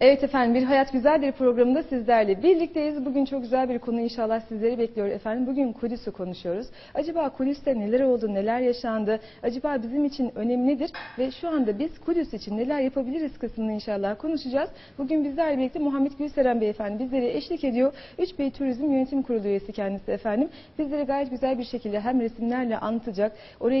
Evet efendim bir Hayat Güzeldir programında sizlerle birlikteyiz. Bugün çok güzel bir konu inşallah sizleri bekliyor efendim. Bugün Kudüs'ü konuşuyoruz. Acaba Kudüs'te neler oldu, neler yaşandı? Acaba bizim için önemli nedir? Ve şu anda biz Kudüs için neler yapabiliriz kısmını inşallah konuşacağız. Bugün bizlerle birlikte Muhammed Gülseren Beyefendi bizlere eşlik ediyor. Üç Bey Turizm Yönetim Kurulu üyesi kendisi efendim. Bizlere gayet güzel bir şekilde hem resimlerle anlatacak. Oraya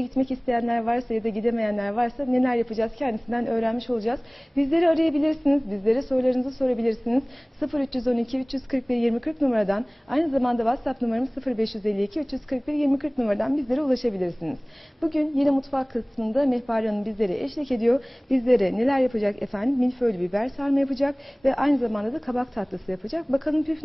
gitmek isteyenler varsa ya da gidemeyenler varsa neler yapacağız kendisinden öğrenmiş olacağız. Bizleri arayabilirsiniz. Bizlere sorularınızı sorabilirsiniz. 0312 341 2040 numaradan aynı zamanda WhatsApp numaramız 0552 341 2040 numaradan bizlere ulaşabilirsiniz. Bugün yine mutfak kısmında Mehpare Hanım bizlere eşlik ediyor. Bizlere neler yapacak efendim? Milföylü biber sarma yapacak ve aynı zamanda da kabak tatlısı yapacak. Bakalım püf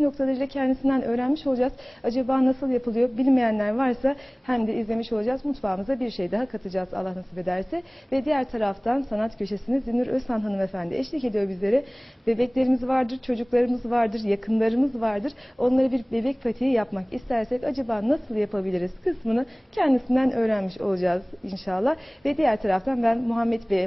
noktalarıyla kendisinden öğrenmiş olacağız. Acaba nasıl yapılıyor? Bilmeyenler varsa hem de izlemiş olacağız. Mutfağımıza bir şey daha katacağız Allah nasip ederse. Ve diğer taraftan sanat köşesinde Zinur Özhan hanımefendi eşlik ediyor bizlere. Bebeklerimiz vardır, çocuklarımız vardır, yakınlarımız vardır. Onlara bir bebek patiği yapmak istersek acaba nasıl yapabiliriz kısmını kendisinden öğrenmiş olacağız inşallah. Ve diğer taraftan ben Muhammed Bey'e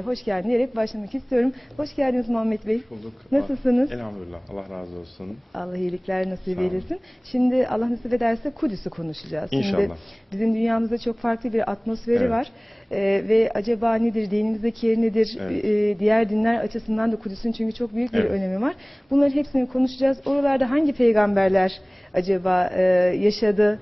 hoş geldin diyerek başlamak istiyorum. Hoş geldiniz Muhammed Bey. Bulduk. Nasılsınız? Elhamdülillah. Allah razı olsun. Allah iyilikler nasip eylesin. Şimdi Allah nasip ederse Kudüs'ü konuşacağız. Şimdi İnşallah. bizim dünyamızda çok farklı bir atmosferi Evet. var. Ee, ve acaba nedir, dinimizdeki yeri nedir, Evet. Ee, diğer dinler açısından da Kudüs'ün çünkü çok büyük bir Evet. Önemi var. Bunların hepsini konuşacağız. Oralarda hangi peygamberler acaba e, yaşadı,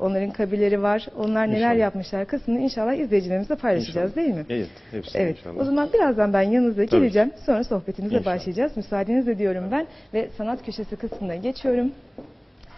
onların kabileleri var, onlar neler İnşallah. yapmışlar kısmını inşallah izleyicilerimizle paylaşacağız İnşallah. değil mi? Evet. Hepsi Evet. inşallah. O zaman birazdan ben yanınıza Tabii. geleceğim. Sonra sohbetimize İnşallah. başlayacağız. Müsaadenizle diyorum ben ve sanat köşesi kısmına geçiyorum.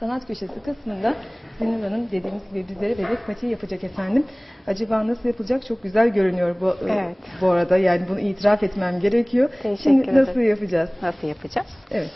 Sanat köşesi kısmında Zinur Hanım dediğimiz gibi bizlere bebek patiği yapacak efendim. Acaba nasıl yapılacak? Çok güzel görünüyor bu Evet. bu arada. Yani bunu itiraf etmem gerekiyor. Teşekkür Şimdi nasıl ederim. yapacağız? Nasıl yapacağız? Evet.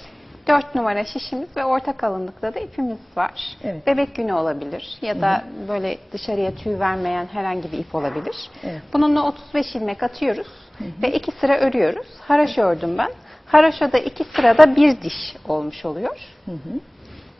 4 numara şişimiz ve orta kalınlıkta da ipimiz var. Evet. Bebek günü olabilir ya da böyle dışarıya tüy vermeyen herhangi bir ip olabilir. Evet. Bununla 35 ilmek atıyoruz ve iki sıra örüyoruz. Haraşo ördüm ben. Haraşoda iki sırada bir diş olmuş oluyor. Hı hı.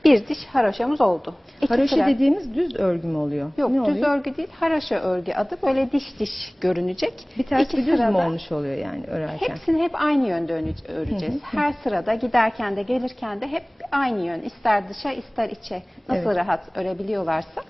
Bir diş haraşomuz oldu. İki Haroşa sıra- dediğimiz düz örgü mü oluyor? Yok ne düz oluyor? örgü değil haraşo örgü adı böyle diş diş görünecek. Bir ters İki bir düz mü sırada- olmuş oluyor yani örerken? Hepsini hep aynı yönde öreceğiz. Her sırada giderken de gelirken de hep aynı yön. İster dışa ister içe. Nasıl Evet. rahat örebiliyorlarsa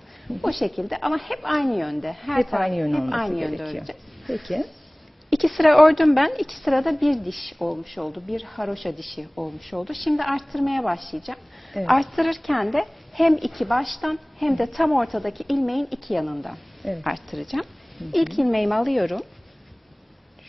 o şekilde ama hep aynı yönde. Her Hep taraf- aynı yön hep olması aynı yönde gerekiyor. öreceğiz. Peki. İki sıra ördüm ben. iki sırada bir diş olmuş oldu. Bir haroşa dişi olmuş oldu. Şimdi arttırmaya başlayacağım. Evet. Arttırırken de hem iki baştan hem de tam ortadaki ilmeğin iki yanından Evet. arttıracağım. İlk ilmeğimi alıyorum.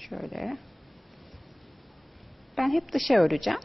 Şöyle. Ben hep dışa öreceğim.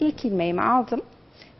İlk ilmeğimi aldım.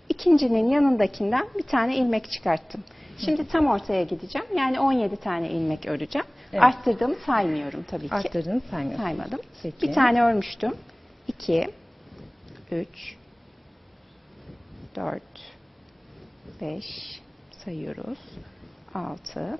İkincinin yanındakinden bir tane ilmek çıkarttım. Şimdi tam ortaya gideceğim. Yani 17 tane ilmek öreceğim. Evet. Arttırdığımı saymıyorum tabii ki. Arttırdığını saymıyorsun. Saymadım. Peki. Bir tane örmüştüm. 2 3 4 5 sayıyoruz. 6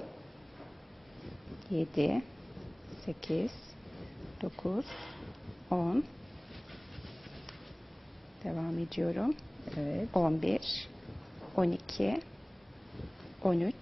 7 8 9 10 Devam ediyorum. Evet. 11 12 13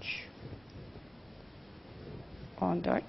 14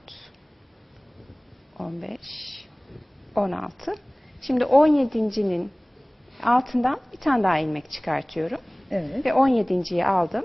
15 16 Şimdi 17.'nin altından bir tane daha ilmek çıkartıyorum. Evet. Ve 17.yi aldım.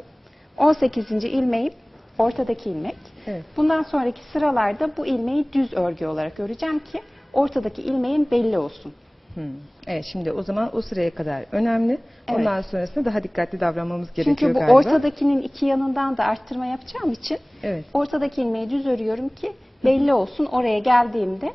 18. ilmeğim ortadaki ilmek. Evet. Bundan sonraki sıralarda bu ilmeği düz örgü olarak öreceğim ki ortadaki ilmeğin belli olsun. Hmm. Evet şimdi o zaman o sıraya kadar önemli. Evet. Ondan sonrasında daha dikkatli davranmamız gerekiyor Çünkü bu galiba. ortadakinin iki yanından da arttırma yapacağım için Evet. ortadaki ilmeği düz örüyorum ki belli olsun oraya geldiğimde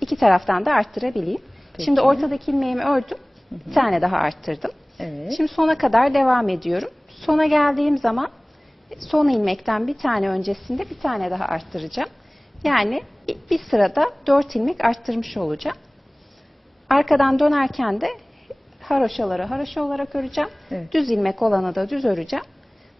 iki taraftan da arttırabileyim. Peki. Şimdi ortadaki ilmeğimi ördüm. Bir tane daha arttırdım. Evet. Şimdi sona kadar devam ediyorum. Sona geldiğim zaman son ilmekten bir tane öncesinde bir tane daha arttıracağım. Yani bir sırada dört ilmek arttırmış olacağım. Arkadan dönerken de haroşaları haroşa olarak öreceğim. Evet. Düz ilmek olanı da düz öreceğim.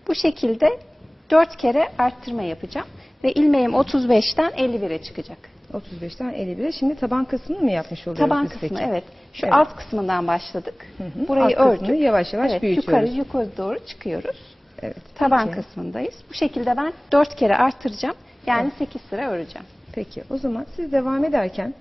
Bu şekilde dört kere arttırma yapacağım. Ve ilmeğim 35'ten 51'e çıkacak. 35'ten 51'e. Şimdi taban kısmını mı yapmış oluyoruz Taban biz kısmı peki? evet. Şu Evet. alt kısmından başladık. Hı hı. Burayı Alt kısmını ördük. yavaş yavaş evet, büyütüyoruz. Yukarı yukarı doğru çıkıyoruz. Evet. Taban Peki. kısmındayız. Bu şekilde ben 4 kere arttıracağım. Yani 8 sıra öreceğim. Peki o zaman siz devam ederken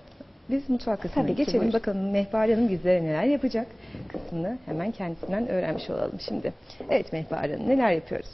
Biz mutfak kısmına Tabii ki, geçelim. buyurun. Bakalım Mehpare Hanım bizlere neler yapacak kısmını hemen kendisinden öğrenmiş olalım şimdi. Evet Mehpare Hanım neler yapıyoruz?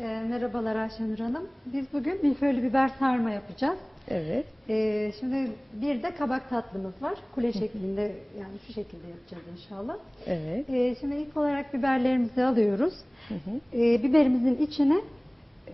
E, merhabalar Ayşenur Hanım. Biz bugün milföylü biber sarma yapacağız. Evet. E, şimdi bir de kabak tatlımız var. Kule şeklinde yani şu şekilde yapacağız inşallah. Evet. E, şimdi ilk olarak biberlerimizi alıyoruz. Hı hı. E, biberimizin içine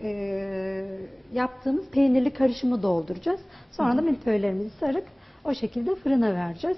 e, yaptığımız peynirli karışımı dolduracağız. Sonra da milföylerimizi sarıp o şekilde fırına vereceğiz.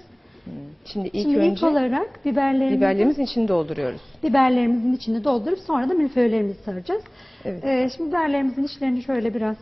Şimdi ilk Şimdi önce ilk olarak biberlerimizi, biberlerimizin içini dolduruyoruz. biberlerimizin içini doldurup sonra da milföylerimizi saracağız. Evet. E, şimdi biberlerimizin içlerini şöyle biraz.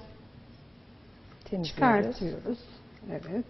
Çıkartıyoruz. Evet.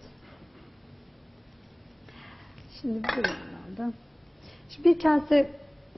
Şimdi buralarda. Şimdi bir kase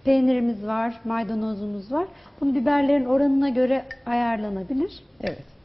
peynirimiz var, maydanozumuz var. Bunu biberlerin oranına göre ayarlanabilir. Evet.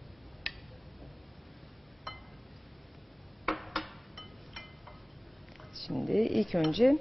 Şimdi ilk önce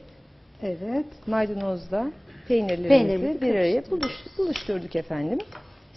Evet. maydanozla peynirlerimizi Peynirimizi bir araya karıştırdık. buluş- buluşturduk efendim.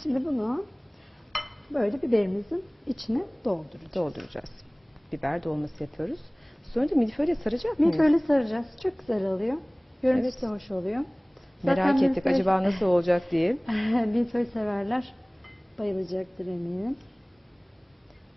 Şimdi bunu böyle biberimizin içine dolduracağız. Dolduracağız. Biber dolması yapıyoruz. Sonra da milföyle saracak mıyız? Milföyle saracağız. Çok güzel oluyor. Görüntüsü Evet. de hoş oluyor. Merak Zaten ettik milföy- acaba nasıl olacak diye. milföy severler. Bayılacaktır eminim.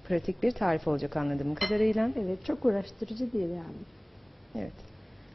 Pratik bir tarif olacak anladığım kadarıyla. Evet, çok uğraştırıcı değil yani. Evet.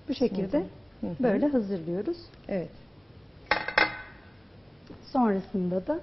Bu şekilde Hı hı. böyle hazırlıyoruz. Evet. Sonrasında da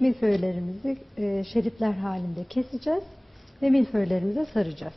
milföylerimizi e, şeritler halinde keseceğiz ve milföylerimize saracağız.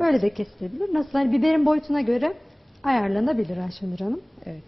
Böyle de kesilebilir. Nasıl? Hani biberin boyutuna göre ayarlanabilir Ayşenur Hanım. Evet.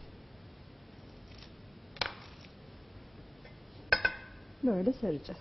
Böyle saracağız.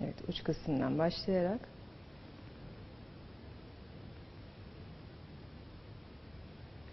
Evet. Uç kısmından başlayarak.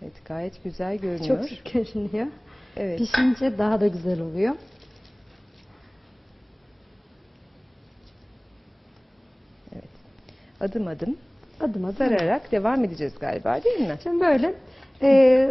Evet. Gayet güzel görünüyor. Çok şık görünüyor. Evet. Pişince daha da güzel oluyor. Evet. Adım adım Adım adım. sararak devam edeceğiz galiba değil mi? Şimdi böyle e,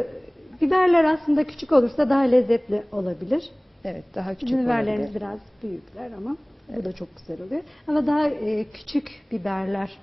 biberler aslında küçük olursa daha lezzetli olabilir. Evet. Daha küçük biberlerimiz olabilir. biraz büyükler ama bu da çok güzel oluyor. Ama daha e, küçük biberler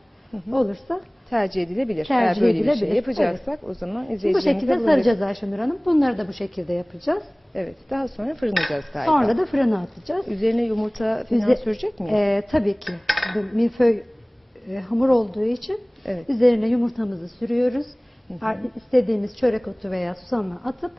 olursa Tercih edilebilir. Tercih Eğer böyle bir şey edilebilir. yapacaksak o zaman bu izleyicilerimize şekilde bunları- saracağız Ayşenur Hanım. Bunları da bu şekilde yapacağız. Evet. Daha sonra fırınlayacağız galiba. Sonra da fırına atacağız. Üzerine yumurta falan Üze- sürecek miyiz? E, tabii ki. Bu milföy e, hamur olduğu için Evet. üzerine yumurtamızı sürüyoruz. Ar- İstediğimiz çörek otu veya susamla atıp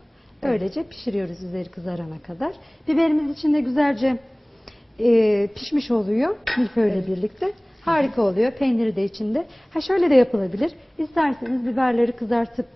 öylece pişiriyoruz üzeri kızarana kadar. Biberimiz içinde güzelce e, pişmiş oluyor milföyle birlikte. Harika oluyor. Peyniri de içinde. Ha şöyle de yapılabilir. İsterseniz biberleri kızartıp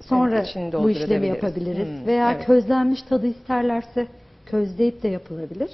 sonra içini bu işlemi yapabiliriz. Hmm, Veya evet. közlenmiş tadı isterlerse közleyip de yapılabilir.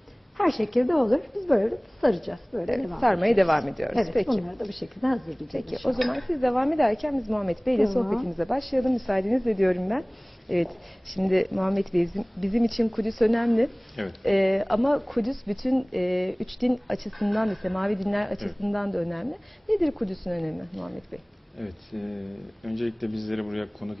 Her şekilde olur. Biz böyle saracağız. Böyle Evet, devam sarmaya edeceğiz. devam ediyoruz. Evet, Peki. bunları da bu şekilde hazırlayacağız. Peki o inşallah. zaman siz devam ederken biz Muhammed Bey ile Tamam. sohbetimize başlayalım. Müsaadenizle diyorum ben. Evet şimdi Muhammed Bey bizim, bizim için Kudüs önemli. Evet. Ee, ama Kudüs bütün e, üç din açısından da semavi dinler açısından da önemli. Nedir Kudüs'ün önemi Muhammed Bey? Evet. e, öncelikle bizleri buraya konuk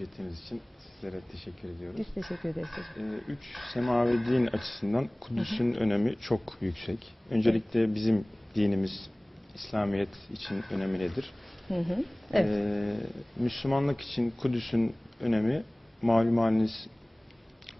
ettiğiniz için sizlere teşekkür ediyoruz. Biz teşekkür ederiz. E, üç semavi din açısından Kudüs'ün önemi çok yüksek. Öncelikle bizim dinimiz İslamiyet için önemi nedir? Hı hı. Evet. E, Müslümanlık için Kudüs'ün önemi malum haliniz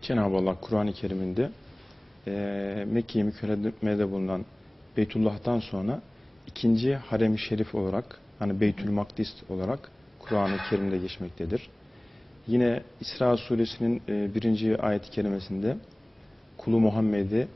Cenab-ı Allah Kur'an-ı Kerim'inde e, Mekke-i Mükerreme'de bulunan Beytullah'tan sonra ikinci harem-i şerif olarak hani Beytül Makdis olarak Kur'an-ı Kerim'de geçmektedir. Yine İsra suresinin e, birinci ayet-i kerimesinde kulu Muhammed'i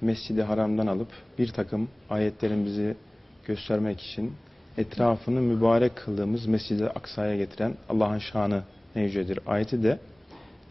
Mescid-i Haram'dan alıp bir takım ayetlerimizi göstermek için etrafını mübarek kıldığımız Mescid-i Aksa'ya getiren Allah'ın şanı ne yücedir ayeti de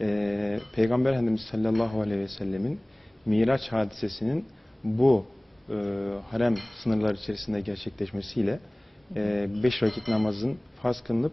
e, Peygamber Efendimiz sallallahu aleyhi ve sellemin Miraç hadisesinin bu e, harem sınırları içerisinde gerçekleşmesiyle e, beş vakit namazın farz kılınıp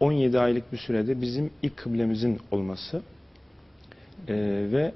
17 aylık bir sürede bizim ilk kıblemizin olması e, ve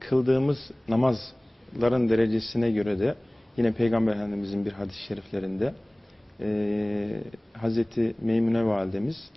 kıldığımız namazların derecesine göre de yine Peygamber Efendimizin bir hadis-i şeriflerinde e, Hazreti Meymune Validemiz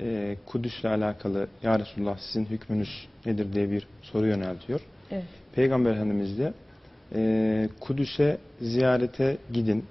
e, Kudüs'le alakalı Ya Resulullah sizin hükmünüz nedir diye bir soru yöneltiyor. Evet. Peygamber Efendimiz de e, Kudüs'e ziyarete gidin.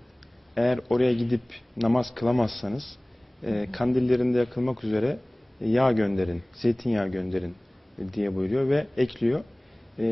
eğer oraya gidip namaz kılamazsanız e, kandillerinde yakılmak üzere yağ gönderin, zeytinyağı gönderin diye buyuruyor ve ekliyor. E,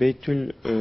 Beytül e,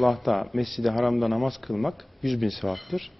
Lah'ta, Mescid-i Haram'da namaz kılmak 100 bin sevaptır.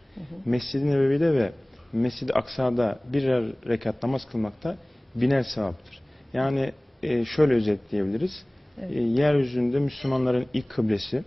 Mescid-i Nebevi'de ve Mescid-i Aksa'da birer rekat namaz kılmakta biner sevaptır. Yani e, şöyle özetleyebiliriz. Evet. E, yeryüzünde Müslümanların ilk kıblesi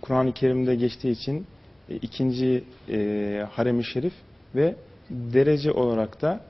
Kur'an-ı Kerim'de geçtiği için e, ikinci e, harem-i şerif ve derece olarak da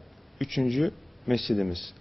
üçüncü mescidimiz.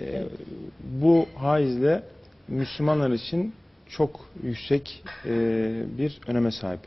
E, bu haizle Müslümanlar için çok yüksek e, bir öneme sahip.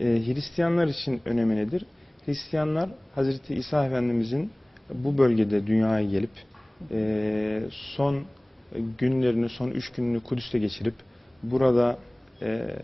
E, Hristiyanlar için önemi nedir? Hristiyanlar Hazreti İsa Efendimizin bu bölgede dünyaya gelip e, son günlerini, son üç gününü Kudüs'te geçirip burada e,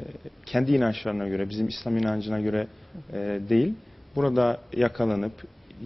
kendi inançlarına göre, bizim İslam inancına göre e, değil, burada yakalanıp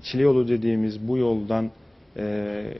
Çile yolu dediğimiz bu yoldan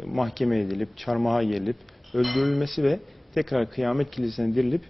mahkeme edilip, çarmıha gelip, öldürülmesi ve tekrar kıyamet kilisesine dirilip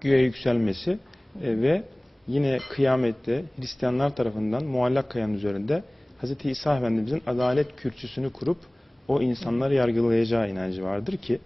göğe yükselmesi ve yine kıyamette Hristiyanlar tarafından muallak kayanın üzerinde Hz. İsa Efendimizin adalet kürsüsünü kurup o insanları yargılayacağı inancı vardır ki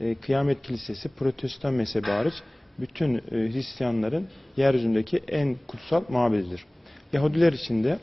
e, kıyamet kilisesi protestan mezhebi hariç bütün e, Hristiyanların yeryüzündeki en kutsal mabedidir. Yahudiler için de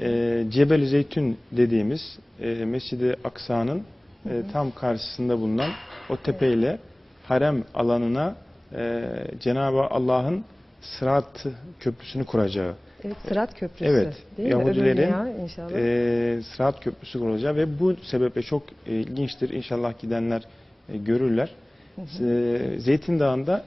e, Cebel Zeytun dediğimiz e, Mescid-i Aksa'nın e, tam karşısında bulunan o tepeyle harem alanına e, Cenab-ı Allah'ın Sırat köprüsünü kuracağı, Evet, Sırat Köprüsü. Evet, Değil? Yahudilerin, ya e, Sırat Köprüsü kurulacağı ve bu sebeple çok e, ilginçtir. İnşallah gidenler e, görürler. E, Zeytin Dağı'nda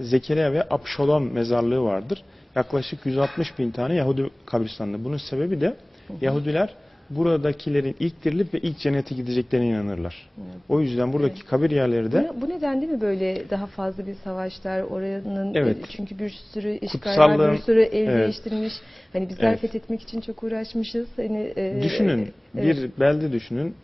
Zekeriya ve Abşalom mezarlığı vardır. Yaklaşık 160 bin tane Yahudi kabristanlığı. Bunun sebebi de Yahudiler buradakilerin ilk dirilip ve ilk cennete gideceklerine inanırlar. O yüzden buradaki kabir yerleri de Bu, bu neden değil mi böyle daha fazla bir savaşlar oranın Evet. e, çünkü bir sürü işgal var, Kutsallığın- bir sürü el Evet. değiştirmiş. Hani bizler Evet. fethetmek için çok uğraşmışız. Hani e, Düşünün, evet. bir belde düşünün.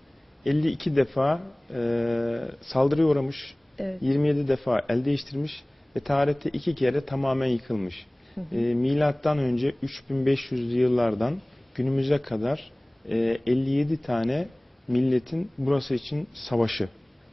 52 defa e, saldırıya uğramış, Evet. 27 defa el değiştirmiş ve tarihte iki kere tamamen yıkılmış. E, milattan önce 3500'lü yıllardan günümüze kadar e, 57 tane milletin burası için savaşı,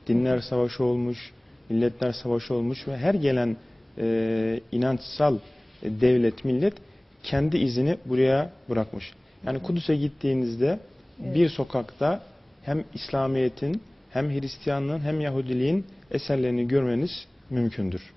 dinler savaşı olmuş, milletler savaşı olmuş ve her gelen e, inançsal e, devlet, millet kendi izini buraya bırakmış. Yani Kudüs'e gittiğinizde Evet. bir sokakta hem İslamiyet'in hem Hristiyanlığın hem Yahudiliğin eserlerini görmeniz mümkündür.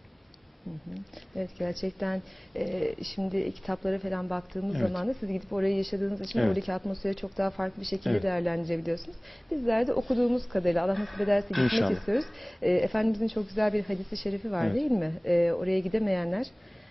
Evet gerçekten e, şimdi kitaplara falan baktığımız Evet. zaman da siz gidip orayı yaşadığınız için Evet. oradaki atmosferi çok daha farklı bir şekilde Evet. değerlendirebiliyorsunuz. Bizler de okuduğumuz kadarıyla Allah nasip ederse gitmek İnşallah. istiyoruz. E, Efendimizin çok güzel bir hadisi şerifi var Evet. değil mi? E, oraya gidemeyenler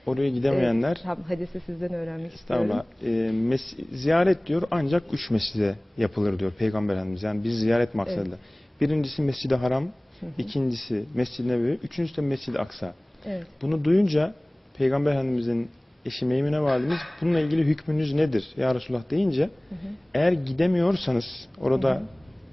Oraya gidemeyenler e, hadisi sizden öğrenmek istiyorum. Ee, mes- ziyaret diyor ancak üç mescide yapılır diyor Peygamber Efendimiz. Yani biz ziyaret maksadıyla. Birincisi Mescid-i Haram, Hı hı. ikincisi Mescid-i Nebevi, üçüncüsü de Mescid-i Aksa. Evet. Bunu duyunca Peygamber Efendimizin eşi Meymune Validemiz bununla ilgili hükmünüz nedir ya Resulullah deyince Hı hı. eğer gidemiyorsanız orada Hı hı.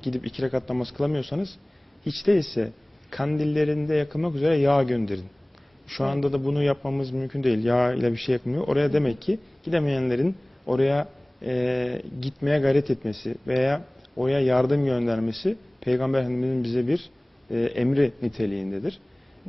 gidip iki rekat namaz kılamıyorsanız hiç değilse kandillerinde yakılmak üzere yağ gönderin. Şu Evet. anda da bunu yapmamız mümkün değil. Yağ ile bir şey yakılmıyor. Oraya demek ki gidemeyenlerin oraya e, gitmeye gayret etmesi veya oraya yardım göndermesi Peygamber Efendimizin bize bir e, emri niteliğindedir.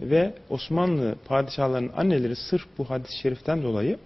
Ve Osmanlı padişahlarının anneleri sırf bu hadis-i şeriften dolayı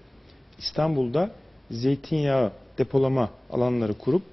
İstanbul'da zeytinyağı depolama alanları kurup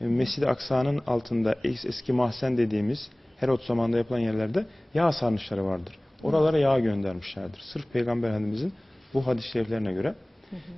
e, Mescid-i Aksa'nın altında es- eski mahzen dediğimiz Herod zamanında yapılan yerlerde yağ sarnıçları vardır. Oralara yağ göndermişlerdir. Sırf Peygamber Efendimizin bu hadis-i şeriflerine göre.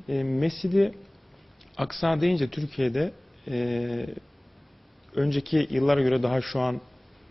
E, Mescid-i Aksa deyince Türkiye'de e, önceki yıllara göre daha şu an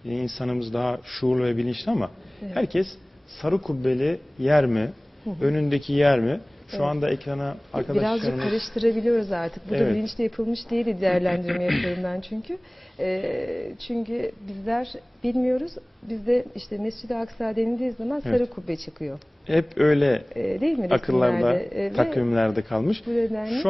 e, insanımız daha şuurlu ve bilinçli ama Evet. herkes sarı kubbeli yer mi, Hı hı. önündeki yer mi? Şu Evet. anda ekrana Birazcık arkadaşlarımız karıştırabiliyoruz artık. Bu da Evet. bilinçli yapılmış diye de değerlendirme yapıyorum ben çünkü. Ee, çünkü bizler bilmiyoruz. Bizde işte Mescid-i Aksa denildiği zaman Evet. sarı kubbe çıkıyor. hep öyle Ee, değil mi? akıllarda, ve takvimlerde kalmış. Bu nedenle Şu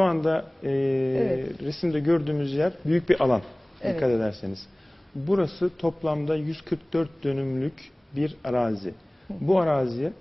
anda e, Evet. resimde gördüğümüz yer büyük bir alan. Evet. Dikkat ederseniz. Burası toplamda 144 dönümlük bir arazi. Bu arazi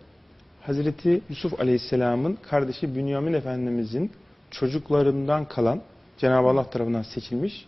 Hazreti Yusuf Aleyhisselam'ın kardeşi Bünyamin Efendimizin çocuklarından kalan Cenab-ı Allah tarafından seçilmiş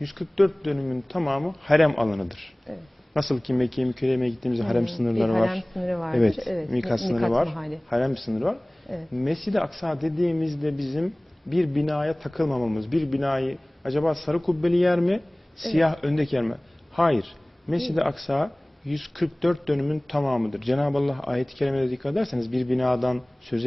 144 dönümün tamamı harem alanıdır. Evet. Nasıl ki Mekke-i Mükerreme'ye gittiğimizde harem Hmm, sınırları var. harem sınırı vardır. Evet, evet. mikat mi- sınırı var. mahalli. Harem sınırı var. Evet. Mescid-i Aksa dediğimizde bizim bir binaya takılmamamız, bir binayı acaba sarı kubbeli yer mi, siyah öndeki yer mi? Hayır. Mescid-i Aksa 144 dönümün tamamıdır. Cenab-ı Allah ayet-i kerimede dikkat ederseniz bir binadan söz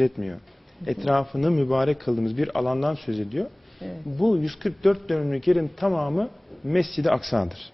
etmiyor. Etrafını mübarek kıldığımız bir alandan söz ediyor. Evet. Bu 144 dönümlük yerin tamamı Mescid-i Aksa'dır.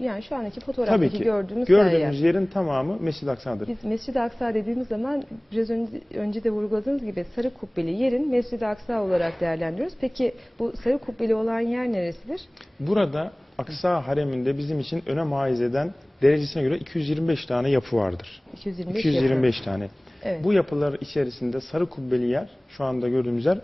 Yani şu andaki Tabii fotoğraftaki ki gördüğümüz, her yer. gördüğümüz yerin tamamı Mescid-i Aksa'dır. Biz Mescid-i Aksa dediğimiz zaman biraz önce, önce de vurguladığınız gibi sarı kubbeli yerin Mescid-i Aksa olarak değerlendiriyoruz. Peki bu sarı kubbeli olan yer neresidir? Burada Aksa hareminde bizim için önem haiz eden derecesine göre 225 tane yapı vardır. 225, 225 tane. Evet. Bu yapılar içerisinde sarı kubbeli yer, şu anda gördüğümüz yer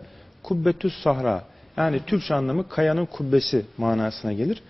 Kubbetüs Sahra. Yani Türkçe anlamı kayanın kubbesi manasına gelir.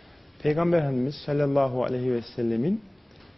Peygamber Efendimiz sallallahu aleyhi ve sellemin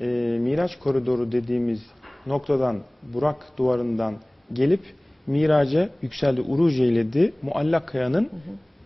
e, Miraç koridoru dediğimiz noktadan, Burak duvarından gelip miraca yükseldi, uruc eyledi. Muallak kayanın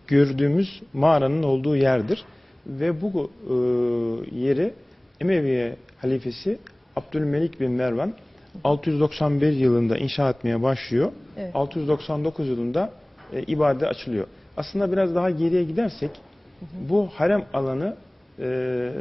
gördüğümüz mağaranın olduğu yerdir. Ve bu e, yeri Emeviye halifesi Abdülmelik bin Mervan 691 yılında inşa etmeye başlıyor. Evet. 699 yılında e, ibadete açılıyor. Aslında biraz daha geriye gidersek bu harem alanı e,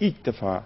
ilk defa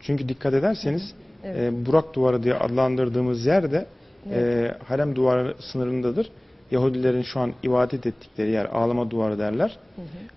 çünkü dikkat ederseniz Evet. e, Burak duvarı diye adlandırdığımız yerde e, harem duvarı sınırındadır. Yahudilerin şu an ibadet ettikleri yer ağlama duvarı derler.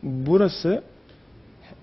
Burası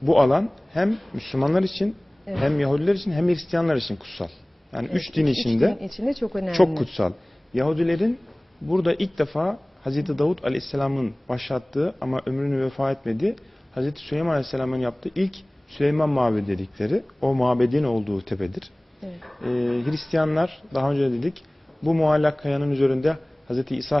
bu alan hem Müslümanlar için Evet. hem Yahudiler için hem Hristiyanlar için kutsal. Yani Evet, üç din içinde din içinde çok önemli. çok kutsal. Yahudilerin burada ilk defa Hazreti Davut Aleyhisselam'ın başlattığı ama ömrünü vefa etmedi. Hazreti Süleyman Aleyhisselam'ın yaptığı ilk Süleyman Mabedi dedikleri o mabedin olduğu tepedir. Evet. Ee, Hristiyanlar daha önce de dedik bu muallak kayanın üzerinde Hazreti İsa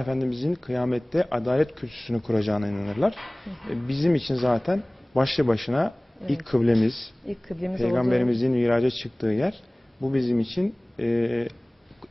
Efendimizin kıyamette adalet kürsüsünü kuracağına inanırlar. Ee, Bizim için zaten başlı başına ilk kıblemiz, İlk kıblemiz Peygamberimizin miraca çıktığı yer. Bu bizim için e,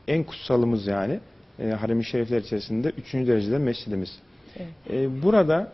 en kutsalımız yani. E, Harem-i Şerifler içerisinde üçüncü derecede mescidimiz. Evet. E, burada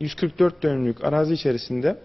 144 dönümlük arazi içerisinde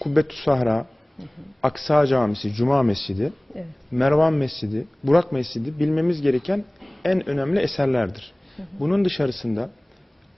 Kubbetü Sahra, Aksa Camisi, Cuma Mescidi, Evet. Mervan Mescidi, Burak Mescidi bilmemiz gereken en önemli eserlerdir. Bunun dışarısında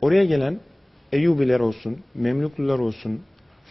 oraya gelen Eyyubiler olsun, Memluklular olsun,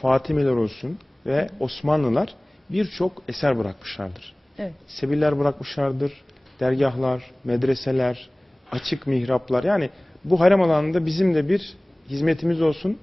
Fatimiler olsun ve Osmanlılar birçok eser bırakmışlardır. Evet. Sebiller bırakmışlardır, dergahlar, medreseler, açık mihraplar. Yani bu harem alanında bizim de bir hizmetimiz olsun,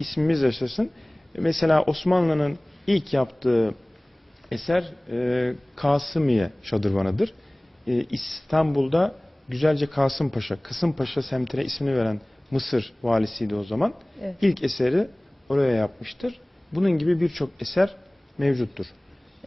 ismimiz yaşasın. Mesela Osmanlı'nın ilk yaptığı eser e, Kasımiye şadırvanıdır. E, İstanbul'da güzelce Kasım Paşa, Kısım Paşa semtine ismini veren Mısır valisiydi o zaman. Evet. İlk eseri oraya yapmıştır. Bunun gibi birçok eser mevcuttur.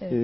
Evet. E,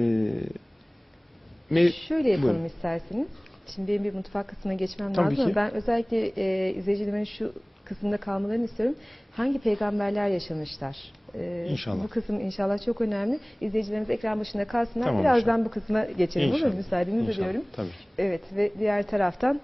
mev- Şöyle yapalım Buyurun. isterseniz. Şimdi benim bir mutfak kısmına geçmem Tabii lazım ama ki. ben özellikle e, izleyicilerimin şu kısımda kalmalarını istiyorum. Hangi peygamberler yaşamışlar? E, İnşallah. Bu kısım inşallah çok önemli. İzleyicilerimiz ekran başında kalsınlar. Tamam Birazdan bu kısma geçelim olur mu? İnşallah. Müsaadenizle İnşallah, diyorum. Tabii. Evet ve diğer taraftan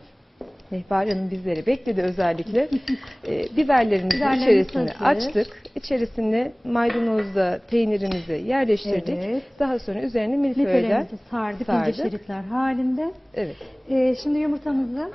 Mehpare Hanım bizleri bekledi özellikle. e, biberlerimizi Biberlerimiz içerisine hazır. açtık. İçerisine maydanozla peynirimizi yerleştirdik. Evet. Daha sonra üzerine milföyden Milföylerimizi sardık, sardık. ince şeritler halinde. Evet. Ee, şimdi yumurtamızı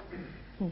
Hı hı.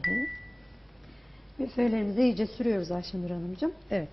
milföylerimize iyice sürüyoruz Ayşenur Hanımcığım. Evet.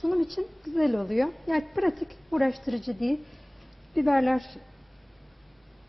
Sunum için güzel oluyor. Yani pratik, uğraştırıcı değil. Biberler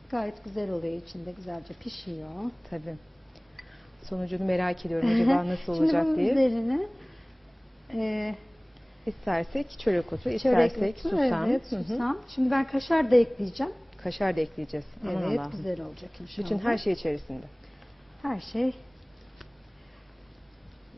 gayet güzel oluyor içinde, güzelce pişiyor. Tabii. Sonucunu merak ediyorum acaba nasıl Şimdi olacak bunun diye. üzerine e, İstersek çörek otu, çörek istersek otu, susam. evet, Hı hı. susam. Şimdi ben kaşar da ekleyeceğim. Kaşar da ekleyeceğiz. Aman evet, Allah'ım. güzel olacak inşallah. Bütün her şey içerisinde. Her şey.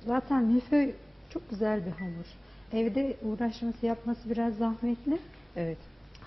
Zaten milföy çok güzel bir hamur. Evde uğraşması, yapması biraz zahmetli. Evet.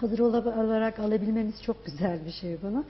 Hazır ola- olarak alabilmemiz çok güzel bir şey bunu.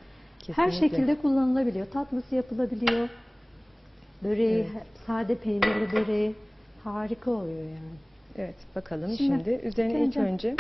Her Kesinlikle. şekilde kullanılabiliyor. Tatlısı yapılabiliyor. Böreği, Evet. sade peynirli böreği harika oluyor yani. Evet. Bakalım Şimdi şimdi, üzerine ilk önce-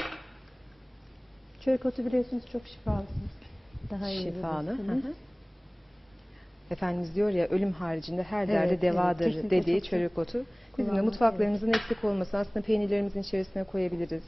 Çörek otu biliyorsunuz çok şifalısınız. Daha iyi şifalı. Hı bilirsiniz. hı. Efendimiz diyor ya ölüm haricinde her Evet, derde evet, devadır kesinlikle dediği çörek otu. Bizim de mutfaklarımızın eksik olması aslında peynirlerimizin içerisine koyabiliriz.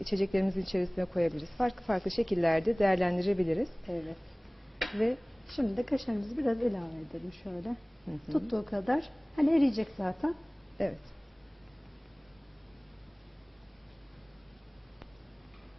İçeceklerimizin içerisine koyabiliriz. Farklı farklı şekillerde değerlendirebiliriz. Evet. Ve Şimdi de kaşarımızı biraz ilave edelim şöyle. Hı hı. Tuttuğu kadar. Hani eriyecek zaten. Evet.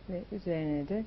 Ve üzerine de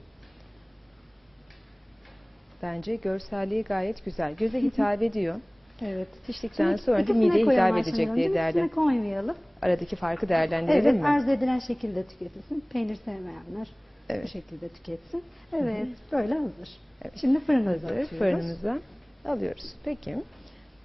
bence görselliği gayet güzel. Göze hitap ediyor. Evet. Piştikten Şimdi sonra da ikisine mideye hitap koyalım edecek Ayşenur diye Hanım. değerlen. İkisine koymayalım. Aradaki farkı değerlendirelim Evet, mi? arzu edilen şekilde tüketilsin. Peynir sevmeyenler bu Evet. şekilde tüketsin. Evet, böyle hazır. Evet. Şimdi fırınımıza Hazır. atıyoruz. Fırınımıza alıyoruz. Peki.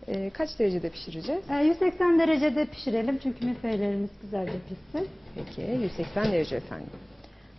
Ee, kaç derecede pişireceğiz? Ee, 180 derecede pişirelim çünkü müfelerimiz güzelce pişsin. Peki 180 derece efendim.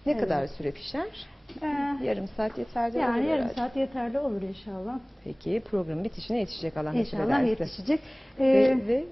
Ne Evet. kadar süre pişer? Ee, Yarım saat yeterli olur yani yarım herhalde. saat yeterli olur inşallah. Peki programın bitişine yetişecek Allah nasip İnşallah ederse. yetişecek. Ve, Ee, ve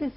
biz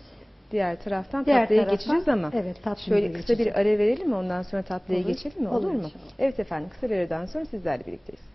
diğer taraftan Diğer tatlıya taraftan, geçeceğiz ama evet, şöyle kısa bir ara verelim mi ondan sonra tatlıya Olur, geçelim mi? olur Olur mu? inşallah. Evet efendim kısa bir aradan sonra sizlerle birlikteyiz.